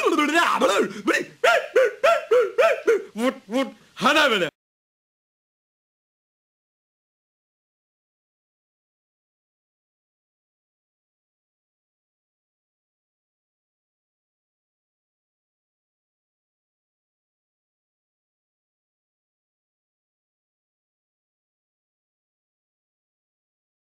হানা বেড়ে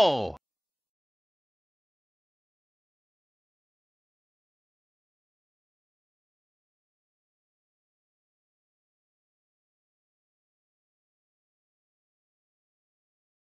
Hana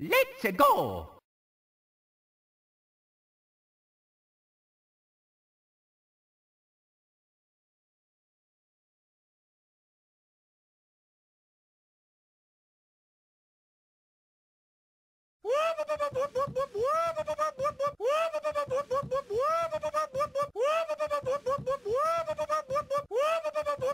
Let's go!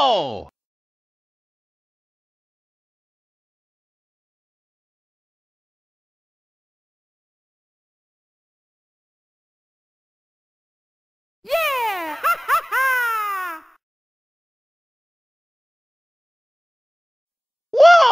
Whoa!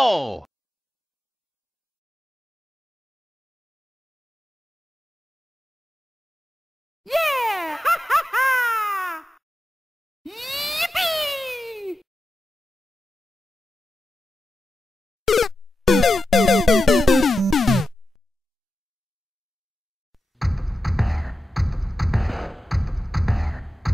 Whoa!